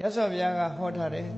ရသော်ဘုရားကဟောထားတယ်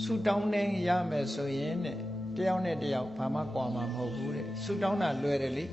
ဆူတောင်းနေရမယ်ဆိုရင်တဲ့တယောက်နဲ့တယောက်ဘာမှကွာမှာမဟုတ်ဘူးတဲ့ဆူတောင်းတာလွယ်တယ်လေ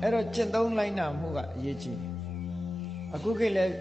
အဲ့တော့จิตသုံးလိုက်နာမှုကအရေးကြီးတယ်အခုခေတ်လည်း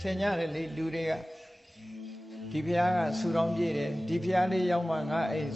ထင်ကြတယ်လေလူတွေကဒီဘုရားကဆူတောင်းပြည့်တယ်ဒီဘုရားလေးရောက်မှငါအဲ့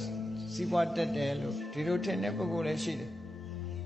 စီးပွားတက်တယ်လို့ဒီလိုထင်တဲ့ပုဂ္ဂိုလ်လည်းရှိတယ်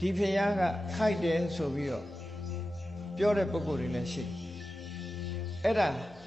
ဒီဘုရားကခိုက်တယ်ဆိုပြီးတော့ပြောတဲ့ပုဂ္ဂိုလ်တွေလည်းရှိတယ်အဲ့ဒါဘု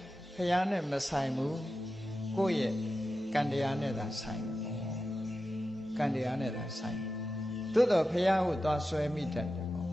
ရားနဲ့မဆိုင်ဘူးကိုယ့်ရဲ့ကံတရားနဲ့သာဆိုင်တယ်ပေါ့ကံတရားနဲ့သာဆိုင်တယ်သို့တော့ဘုရားကိုသွားဆွဲမိတတ်တယ်ပေါ့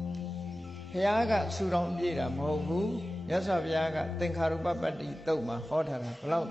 ဘုရားကဆူတောင်းပြေးတာမဟုတ်ဘူးရသော်ဘုရားကသင်္ခါရုပပတ္တိတုတ်မှာဟောထားတာဘလောက်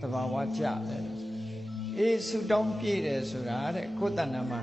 တဘာဝကြလဲအေးဆူတောင်းပြေးတယ်ဆိုတာတဲ့ကိုယ်တဏ္ဍမှာ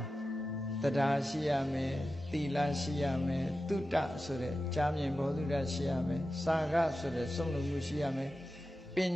တရားရှိရမယ်သီလရှိရမယ်တုတ္တဆိုတဲ့ကြာမြင်ဘောဓုရရှိရမယ်စာကဆိုတဲ့စုံလုံးမှုရှိရမယ်ပ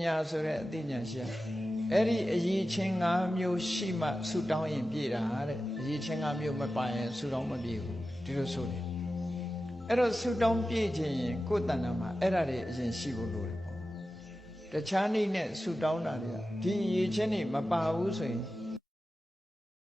ညာဆိုတဲ့အသိဉာဏ်ရှိရအဲ့ဒီအရေးချင်း၅မျိုးရှိမှဆူတောင်းရင်ပြည့်တာတဲ့အရေးချင်း၅မျိုးမပါရင်ဆူတောင်းမပြည့်ဘူးဒီလိုဆိုတယ်အဲ့တော့ဆူတောင်းပြည့်ခြင်းရင်ကိုယ်တဏ္ဍမှာအဲ့ဒါတွေအရင်ရှိဖို့လိုတယ်ပေါ့တခြားနည်းနဲ့ဆူတောင်းတာတွေကဒီအရေးချင်းတွေမပါဘူးဆိုရင်